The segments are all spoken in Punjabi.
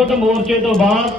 ਯੁੱਧ ਮੋਰਚੇ ਤੋਂ ਬਾਅਦ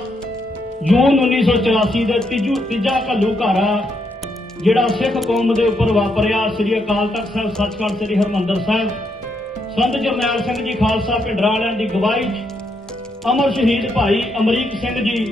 ਜੂਨ 1984 ਦੇ ਤੀਜੂ ਤੀਜਾ ਘੱਲੂ ਘਾਰਾ, ਜਿਹੜਾ ਸਿੱਖ ਕੌਮ ਦੇ ਉੱਪਰ ਵਾਪਰਿਆ, ਸ੍ਰੀ ਅਕਾਲ ਤਖਤ ਸਾਹਿਬ, ਸੱਚਖੰਡ ਸ੍ਰੀ ਹਰਮੰਦਰ ਸਾਹਿਬ। ਸੰਤ ਜਰਨੈਲ ਸਿੰਘ ਜੀ ਖਾਲਸਾ ਪਿੰਡਰਾਂ ਵਾਲਿਆਂ ਦੀ ਗਵਾਹੀ 'ਚ ਅਮਰ ਸ਼ਹੀਦ ਭਾਈ ਅਮਰੀਕ ਸਿੰਘ ਜੀ,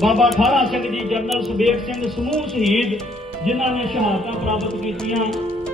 ਬਾਬਾ ਠਾਰਾ ਸਿੰਘ ਜੀ, ਜਨਰਲ ਸੁਬੇਗ ਸਿੰਘ ਸਮੂਹ ਸ਼ਹੀਦ, ਜਿਨ੍ਹਾਂ ਨੇ ਸ਼ਹਾਦਤਾਂ ਪ੍ਰਾਪਤ ਕੀਤੀਆਂ।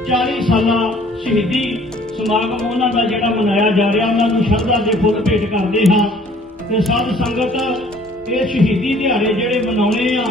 40 ਸਾਲਾ ਸ਼ਹੀਦੀ ਸਮਾਗਮ ਉਹਨਾਂ ਦਾ ਜਿਹੜਾ ਮਨਾਇਆ ਜਾ ਰਿਹਾ ਉਹਨਾਂ ਨੂੰ ਸ਼ਰਧਾ ਦੇ ਫੁੱਲ ਭੇਟ ਕਰਦੇ ਹਾਂ। ਤੇ ਸਾਧ ਸੰਗਤ ਇਹ ਸ਼ਹੀਦੀ ਦਿਹਾੜੇ ਜਿਹੜੇ ਮਨਾਉਣੇ ਆ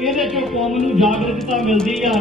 ਇਹਦੇ ਚੋਂ ਕੌਮ ਨੂੰ ਜਾਗਰੂਕਤਾ ਮਿਲਦੀ ਆ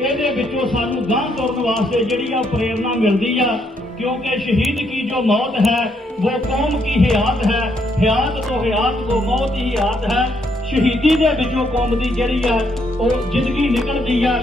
ਇਹਦੇ ਵਿੱਚੋਂ ਸਾਨੂੰ ਗਾਂਹ ਤੁਰਨ ਵਾਸਤੇ ਜਿਹੜੀ ਆ ਪ੍ਰੇਰਣਾ ਮਿਲਦੀ ਆ क्योंकि शहीद की जो मौत है वो कौम की हयात है हयात तो हयात को मौत ही हयात है ਸ਼ਹੀਦੀ ਦੇ ਵਿੱਚੋਂ ਕੌਮ ਦੀ ਜਿਹੜੀ ਆ ਉਹ ਜ਼ਿੰਦਗੀ ਨਿਕਲਦੀ ਆ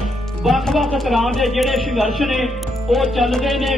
ਵੱਖ-ਵੱਖ ਤਰ੍ਹਾਂ ਦੇ ਜਿਹੜੇ ਸੰਘਰਸ਼ ਨੇ ਉਹ ਚੱਲਦੇ ਨੇ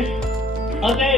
ਅਤੇ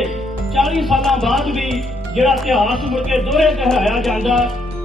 40 ਸਾਲਾਂ ਬਾਅਦ ਵੀ ਜਿਹੜਾ ਇਤਿਹਾਸ ਮੁੜ ਕੇ ਦੋਹਰੇ ਦੁਹਰਾਇਆ ਜਾਂਦਾ,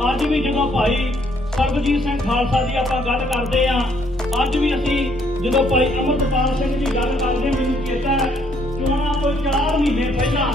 ਅੱਜ ਵੀ ਜਦੋਂ ਭਾਈ ਸਰਬਜੀਤ ਸਿੰਘ ਖਾਲਸਾ ਦੀ ਆਪਾਂ ਗੱਲ ਕਰਦੇ ਆ ਅੱਜ ਵੀ ਅਸੀਂ ਜਦੋਂ ਭਾਈ ਅਮਰਪਾਲ ਸਿੰਘ ਦੀ ਗੱਲ ਕਰਦੇ ਮੈਨੂੰ ਚੇਤਾ ਚੋਣਾਂ ਤੋਂ 4 ਮਹੀਨੇ ਪਹਿਲਾਂ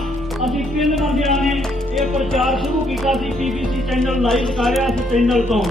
ਅਸੀਂ ਤਿੰਨ ਬੰਦਿਆਂ ਨੇ ਇਹ ਪ੍ਰਚਾਰ ਸ਼ੁਰੂ ਕੀਤਾ ਸੀ ਪੀਬੀਸੀ ਚੈਨਲ ਲਾਈਵ ਕਰ ਰਿਹਾ ਸੀ ਚੈਨਲ ਤੋਂ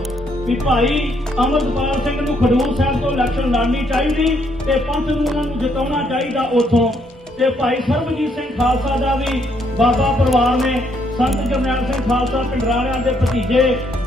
ਵੀ ਭਾਈ ਅਮਰਪਾਲ ਸਿੰਘ ਨੂੰ ਖਡੂਰ ਸਾਹਿਬ ਤੋਂ ਇਲੈਕਸ਼ਨ ਲੜਨੀ ਚਾਹੀਦੀ ਤੇ ਪੰਥ ਨੂੰ ਉਹਨਾਂ ਨੂੰ ਜਿਤਾਉਣਾ ਚਾਹੀਦਾ ਉਥੋਂ। ਤੇ ਭਾਈ ਸਰਬਜੀਤ ਸਿੰਘ ਖਾਲਸਾ ਦਾ ਵੀ ਬਾਬਾ ਪਰਿਵਾਰ ਨੇ ਸੰਤ ਜਰਨੈਲ ਸਿੰਘ ਖਾਲਸਾ ਪਿੰਡਰਾਲਿਆਂ ਦੇ ਭਤੀਜੇ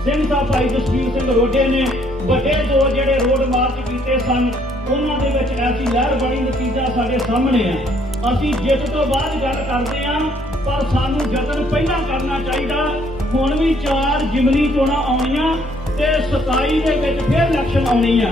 ਸਿੰਘ ਸਾਹਿਬ ਭਾਈ ਜਸਵੀਰ ਸਿੰਘ ਰੋਡੇ ਨੇ ਵੱਡੇ ਦੋ ਜਿਹੜੇ ਰੋਡ ਮਾਰਚ ਕੀਤੇ ਸਨ, ਉਹਨਾਂ ਦੇ ਵਿੱਚ ਐਸੀ ਲਹਿਰ ਬਣੀ ਨਤੀਜਾ ਸਾਡੇ ਸਾਹਮਣੇ ਆ। ਅਸੀਂ ਜਿੱਤ ਤੋਂ ਬਾਅਦ ਗੱਲ ਕਰਦੇ ਆ ਪਰ ਸਾਨੂੰ ਯਤਨ ਪਹਿਲਾਂ ਕਰਨਾ ਚਾਹੀਦਾ। ਹੁਣ ਵੀ ਚਾਰ ਜਿਮਨੀ ਚੋਣਾਂ ਆਉਣੀਆਂ ਤੇ 27 ਦੇ ਵਿੱਚ ਫਿਰ ਇਲੈਕਸ਼ਨ ਆਉਣੀ ਆ।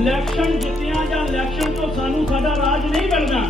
ਇਲੈਕਸ਼ਨ ਜਿੱਤਿਆ ਜਾਂ ਇਲੈਕਸ਼ਨ ਤੋਂ ਸਾਨੂੰ ਸਾਡਾ ਰਾਜ ਨਹੀਂ ਮਿਲਣਾ।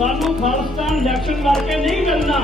ਸਾਨੂੰ ਖਾਲਸਤਾਨ ਇਲੈਕਸ਼ਨ ਲੜ ਨਹੀਂ ਮਿਲਣਾ।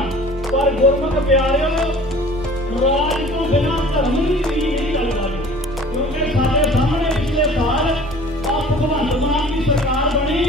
ਪਰ ਗੁਰਮੁਖ ਪਿਆਰਿਓ, ਰਾਜ ਤੋਂ ਬਿਨਾਂ ਧਰਮ ਦੀ ਵੀ ਨਹੀਂ ਲੱਗਦਾ ਕਿਉਂਕਿ ਸਾਡੇ ਸਾਹਮਣੇ ਪਿਛਲੇ ਸਾਲ ਆ ਭਗਵੰਤ ਮਾਨ ਦੀ ਸਰਕਾਰ ਬਣੀ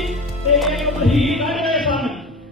ਤੇ ਇੱਕ ਬਹੀਰ ਕੱਢ ਰਹੇ ਸਨ,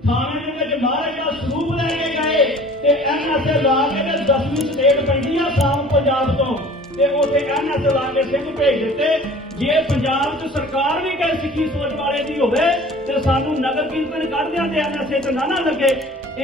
ਥਾਣੇ ਦੇ ਵਿੱਚ ਮਹਾਰਾਜ ਦਾ ਸਰੂਪ ਲੈ ਕੇ ਗਏ ਤੇ ਐਨਐਸਏ ਲਾ ਕੇ ਤੇ 10ਵੀਂ ਸਟੇਟ ਪੈਂਦੀ ਆ ਸਾਮ ਪੰਜਾਬ ਤੋਂ। ਤੇ ਉੱਥੇ ਐਨਐਸਏ ਲਾ ਕੇ ਸਿੰਘ ਭੇਜ ਦਿੱਤੇ। ਜੇ ਪੰਜਾਬ 'ਚ ਸਰਕਾਰ ਵੀ ਕਹੇ ਸਿੱਖੀ ਸੋਚ ਵਾਲੇ ਦੀ ਹੋਵੇ, ਤੇ ਸਾਨੂੰ ਨਗਰ ਕੀਰਤਨ ਕੱਢਦਿਆਂ ਤੇ ਐਨਐਸਏ ਤੇ ਨਾ ਨਾ ਲੱਗੇ।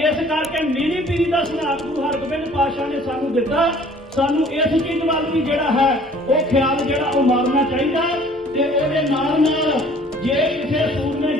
ਇਸ ਕਰਕੇ ਮੀਰੀ ਪੀਰੀ ਦਾ ਸੁਝਾਅ ਗੁਰੂ ਹਰਗੋਬਿੰਦ ਪਾਤਸ਼ਾਹ ਨੇ ਸਾਨੂੰ ਦਿੱਤਾ। ਸਾਨੂੰ ਇਸ ਚੀਜ਼ ਵੱਲ ਵੀ ਜਿਹੜਾ ਹੈ, ਉਹ ਖਿਆਲ ਜਿਹੜਾ ਉਹ ਮਾਰਨਾ ਚਾਹੀਦਾ ਤੇ ਉਹਦੇ ਨਾਲ ਨਾਲ ਜੇ ਕਿਸੇ ਸੂਰ ਨੇ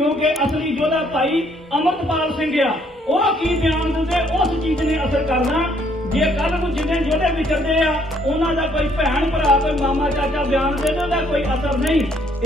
ਕਿਉਂਕਿ ਅਸਲੀ ਯੋਧਾ ਭਾਈ ਅਮਰਤਪਾਲ ਸਿੰਘ ਆ। ਉਹ ਕੀ ਬਿਆਨ ਦਿੰਦੇ, ਉਸ ਚੀਜ਼ ਨੇ ਅਸਰ ਕਰਨਾ। ਜੇ ਕੱਲ ਨੂੰ ਜਿੰਨੇ ਯੋਧੇ ਵਿਚਰਦੇ ਆ, ਉਹਨਾਂ ਦਾ ਕੋਈ ਭੈਣ ਭਰਾ, ਕੋਈ ਮਾਮਾ ਚਾਚਾ ਬਿਆਨ ਦੇ ਦੇ ਉਹਦਾ ਕੋਈ ਅਸਰ ਨਹੀਂ।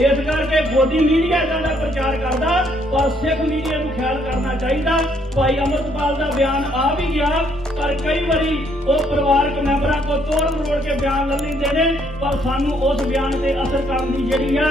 ਇਸ ਕਰਕੇ ਗੋਦੀ ਮੀਡੀਆ ਇਹਨਾਂ ਦਾ ਪ੍ਰਚਾਰ ਕਰਦਾ, ਪਰ ਸਿੱਖ ਮੀਡੀਆ ਨੂੰ ਖਿਆਲ ਕਰਨਾ ਚਾਹੀਦਾ। ਭਾਈ ਅਮਰਤਪਾਲ ਦਾ ਬਿਆਨ ਆ ਵੀ ਗਿਆ, ਪਰ ਕਈ ਵਾਰੀ ਉਹ ਪਰਿਵਾਰਕ ਮੈਂਬਰਾਂ ਕੋ ਤੋੜ ਮਰੋੜ ਕੇ ਬਿਆਨ ਲੈ ਲੈਂਦੇ ਨੇ, ਪਰ ਸਾਨੂੰ ਉਸ ਬਿਆਨ ਤੇ ਅਸਰ ਕਰਨ ਦੀ ਜਿਹੜੀ ਆ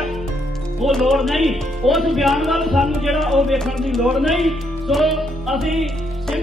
ਉਹ ਲੋੜ ਨਹੀਂ। ਉਸ ਬਿਆਨ ਵੱਲ ਸਾਨੂੰ ਜਿਹੜਾ ਉਹ ਵੇਖਣ ਦੀ ਲੋੜ ਨਹੀਂ। ਸੋ ਅਸੀਂ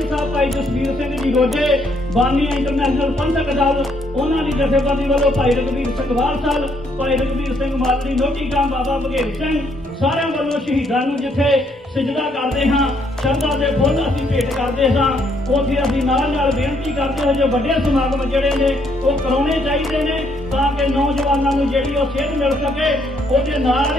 ਸਿੰਘ ਸਾਹਿਬ ਭਾਈ ਜਸਵੀਰ ਸਿੰਘ ਜੀ ਰੋਡੇ ਬਾਨੀ ਇੰਟਰਨੈਸ਼ਨਲ ਪੰਥਕ ਦਲ, ਉਹਨਾਂ ਦੀ ਜਥੇਬੰਦੀ ਵੱਲੋਂ ਭਾਈ ਰਘਵੀਰ ਸਿੰਘ ਵਾਲਸਲ ਭਾਈ ਰਘਵੀਰ ਸਿੰਘ ਮਾਤਰੀ ਲੋਟੀ ਗਾਂ ਬਾਬਾ ਬਘੇਲ ਸਿੰਘ, ਸਾਰਿਆਂ ਵੱਲੋਂ ਸ਼ਹੀਦਾਂ ਨੂੰ ਜਿੱਥੇ ਸਜਦਾ ਕਰਦੇ ਹਾਂ, ਸ਼ਰਧਾ ਦੇ ਫੁੱਲ ਅਸੀਂ ਭੇਟ ਕਰਦੇ ਹਾਂ, ਉੱਥੇ ਅਸੀਂ ਨਾਲ ਨਾਲ ਬੇਨਤੀ ਕਰਦੇ ਹਾਂ, ਜੋ ਵੱਡੇ ਸਮਾਗਮ ਜਿਹੜੇ ਨੇ, ਉਹ ਕਰਾਉਣੇ ਚਾਹੀਦੇ ਨੇ, ਤਾਂ ਕਿ ਨੌਜਵਾਨਾਂ ਨੂੰ ਜਿਹੜੀ ਉਹ ਸੇਧ ਮਿਲ ਸਕੇ, ਉਹਦੇ ਨਾਲ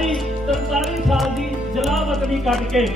ਹੀ 43 ਸਾਲ ਦੀ ਜਲਾਵਤਨੀ ਕੱਟ ਕੇ,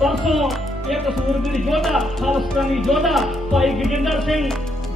ਪਰਸੋਂ ਇੱਕ ਸੂਰਬੀਰ ਯੋਧਾ, ਖਾਲਸਤਾਨੀ ਯੋਧਾ ਭਾਈ ਗਜਿੰਦਰ ਸਿੰਘ,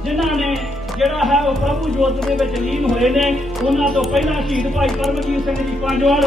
ਜਿਨ੍ਹਾਂ ਨੇ ਜਿਹੜਾ ਹੈ ਉਹ ਪ੍ਰਭੂ ਜੋਤ ਦੇ ਵਿੱਚ ਲੀਨ ਹੋਏ ਨੇ। ਉਹਨਾਂ ਤੋਂ ਪਹਿਲਾਂ ਸ਼ਹੀਦ ਭਾਈ ਪਰਮਜੀਤ ਸਿੰਘ ਜੀ ਪੰਜਵਾਲ,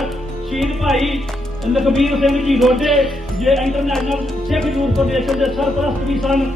ਸ਼ਹੀਦ ਭਾਈ ਲਖਬੀਰ ਸਿੰਘ ਜੀ ਰੋਡੇ, ਜੇ ਇੰਟਰਨੈਸ਼ਨਲ ਸਿੱਖ ਯੂਥ ਫੈਡਰੇਸ਼ਨ ਦੇ ਸਰਪ੍ਰਸਤ ਵੀ ਸਨ।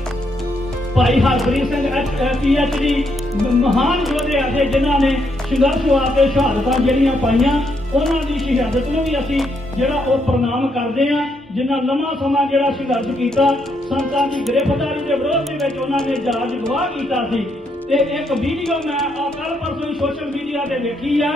ਭਾਈ ਹਰਪ੍ਰੀਤ ਸਿੰਘ ਪੀਐਚਡੀ ਮਹਾਨ ਯੋਧੇ ਅਤੇ ਜਿਨ੍ਹਾਂ ਨੇ ਸੰਘਰਸ਼ ਵਾਸਤੇ ਸ਼ਹਾਦਤਾਂ ਜਿਹੜੀਆਂ ਪਾਈਆਂ, ਉਹਨਾਂ ਦੀ ਸ਼ਹਾਦਤ ਨੂੰ ਵੀ ਅਸੀਂ ਜਿਹੜਾ ਉਹ ਪ੍ਰਣਾਮ ਕਰਦੇ ਆ ਜਿਨ੍ਹਾਂ ਲੰਮਾ ਸਮਾਂ ਜਿਹੜਾ ਸੰਘਰਸ਼ ਕੀਤਾ, ਸੰਤਾਂ ਦੀ ਗ੍ਰਿਫਤਾਰੀ ਦੇ ਵਿਰੋਧ ਦੇ ਵਿੱਚ ਉਹਨਾਂ ਨੇ ਜਹਾਜ਼ ਗਵਾਹ ਕੀਤਾ ਸੀ। ਤੇ ਇੱਕ ਵੀਡੀਓ ਮੈਂ ਆ ਕੱਲ ਪਰਸੋਂ ਹੀ ਸੋਸ਼ਲ ਮੀਡੀਆ ਤੇ ਵੇਖੀ ਆ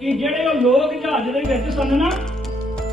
ਕਿ ਜਿਹੜੇ ਉਹ ਲੋਕ ਜਹਾਜ਼ ਦੇ ਵਿੱਚ ਸਨ ਨਾ,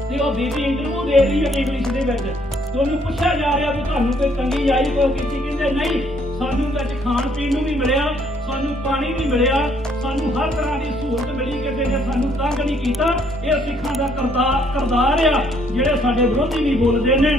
ਤੇ ਉਹ ਬੀਬੀ ਇੰਟਰਵਿਊ ਦੇ ਰਹੀ ਹੈ ਇੰਗਲਿਸ਼ ਦੇ ਵਿੱਚ। ਤੇ ਉਹਨੂੰ ਪੁੱਛਿਆ ਜਾ ਰਿਹਾ ਵੀ ਤੁਹਾਨੂੰ ਕੋਈ ਤੰਗੀ ਆਈ ਕੋਈ ਕੀਤੀ, ਕਹਿੰਦੇ ਨਹੀਂ। ਸਾਨੂੰ ਵਿੱਚ ਖਾਣ ਪੀਣ ਨੂੰ ਵੀ ਮਿਲਿਆ, ਸਾਨੂੰ ਪਾਣੀ ਵੀ ਮਿਲਿਆ, ਸਾਨੂੰ ਹਰ ਤਰ੍ਹਾਂ ਦੀ ਸਹੂਲਤ ਮਿਲੀ ਕਿਸੇ ਨੇ ਸਾਨੂੰ ਤੰਗ ਨਹੀਂ ਕੀਤਾ। ਇਹ ਸਿੱਖਾਂ ਦਾ ਕਰਦਾ ਕਰਦਾਰ ਆ, ਜਿਹੜੇ ਸਾਡੇ ਵਿਰੋਧੀ ਵੀ ਬੋਲਦੇ ਨੇ।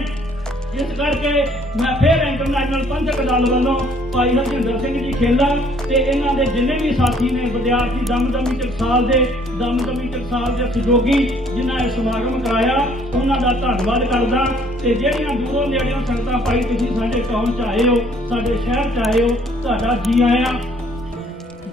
ਇਸ ਕਰਕੇ ਮੈਂ ਫਿਰ ਇੰਟਰਨੈਸ਼ਨਲ ਪੰਥਕ ਦਲ ਵੱਲੋਂ ਭਾਈ ਹਰਜਿੰਦਰ ਸਿੰਘ ਜੀ ਖੇਲਾ ਤੇ ਇਹਨਾਂ ਦੇ ਜਿੰਨੇ ਵੀ ਸਾਥੀ ਨੇ, ਵਿਦਿਆਰਥੀ ਦਮਦਮੀ ਟਕਸਾਲ ਦੇ, ਦਮਦਮੀ ਟਕਸਾਲ ਦੇ ਸਹਿਯੋਗੀ ਜਿਨ੍ਹਾਂ ਇਹ ਸਮਾਗਮ ਕਰਾਇਆ, ਉਹਨਾਂ ਦਾ ਧੰਨਵਾਦ ਕਰਦਾ ਤੇ ਜਿਹੜੀਆਂ ਦੂਰੋਂ ਨੇੜਿਓਂ ਸੰਗਤਾਂ ਭਾਈ ਤੁਸੀਂ ਸਾਡੇ ਟਾਊਨ ਚ ਆਏ ਹੋ, ਸਾਡੇ ਸ਼ਹਿਰ ਚ ਆਏ ਹੋ, ਤੁਹਾਡਾ ਜੀ ਆਇਆਂ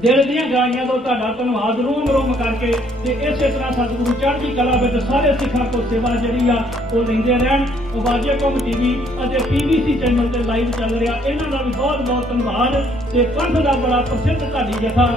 ਦਿਲ ਦੀਆਂ ਗਾਈਆਂ ਤੋਂ ਤੁਹਾਡਾ ਧੰਨਵਾਦ ਰੂਮ ਰੂਮ ਕਰਕੇ ਤੇ ਇਸੇ ਤਰ੍ਹਾਂ ਸਤਿਗੁਰੂ ਚੜ੍ਹਦੀ ਕਲਾ ਵਿੱਚ ਸਾਰੇ ਸਿੱਖਾਂ ਤੋਂ ਸੇਵਾ ਜਿਹੜੀ ਆ, ਉਹ ਲੈਂਦੇ ਰਹਿਣ। ਉਬਾਜੇ ਕੌਮ ਟੀਵੀ ਅਤੇ ਪੀਵੀਸੀ ਚੈਨਲ ਤੇ ਲਾਈਵ ਚੱਲ ਰਿਹਾ। ਇਹਨਾਂ ਦਾ ਵੀ ਬਹੁਤ ਬਹੁਤ ਧੰਨਵਾਦ ਤੇ ਪੰਥ ਦਾ ਬੜਾ ਪ੍ਰਸਿੱਧ ਢਾਡੀ ਜਥਾ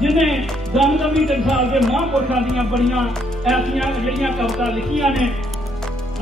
ਜਿਨੇ ਦਮਦਮੀ ਟਕਸਾਲ ਦੇ ਮਹਾਂਪੁਰਖਾਂ ਦੀਆਂ ਬੜੀਆਂ ਐਸੀਆਂ ਜਿਹੜੀਆਂ ਕਵਿਤਾ ਲਿਖੀਆਂ ਨੇ।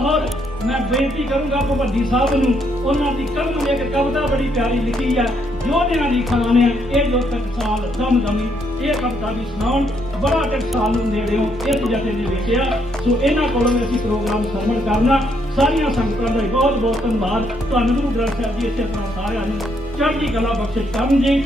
ਔਰ ਮੈਂ ਬੇਨਤੀ ਕਰੂੰਗਾ ਭਗਵਤੀ ਸਾਹਿਬ ਨੂੰ, ਉਹਨਾਂ ਦੀ ਕਲਮ ਇੱਕ ਕਵਿਤਾ ਬੜੀ ਪਿਆਰੀ ਲਿਖੀ ਹੈ ਯੋਧਿਆਂ ਦੀ ਖਾਨ ਹੈ ਇਹ ਜੋ ਟਕਸਾਲ ਦਮ ਦਮੀ ਇਹ ਕਵਿਤਾ ਵੀ ਸੁਣਾਉਣ, ਬੜਾ ਟਕਸਾਲ ਨੂੰ ਨੇੜਿਓ ਇਸ ਜਥੇ ਦੇ ਵਿੱਚ ਆ। ਸੋ ਇਹਨਾਂ ਕੋਲੋਂ ਵੀ ਅਸੀਂ ਪ੍ਰੋਗਰਾਮ ਸਰਵਣ ਕਰਨਾ। ਸਾਰੀਆਂ ਸੰਗਤਾਂ ਦਾ ਬਹੁਤ ਬਹੁਤ ਧੰਨਵਾਦ। ਤੁਹਾਨੂੰ ਗੁਰੂ ਗ੍ਰੰਥ ਸਾਹਿਬ ਜੀ ਇੱਥੇ ਆਪਣਾ ਸਾਰਿਆਂ ਨੂੰ ਚੜ੍ਹਦੀ ਕਲਾ ਬਖਸ਼ਿਸ਼ ਕਰਨ ਜੀ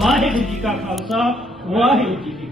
ਵਾਹਿਗੁਰੂ ਜੀ ਕਾ ਖਾਲਸਾ, ਵਾਹਿਗੁਰੂ ਜੀ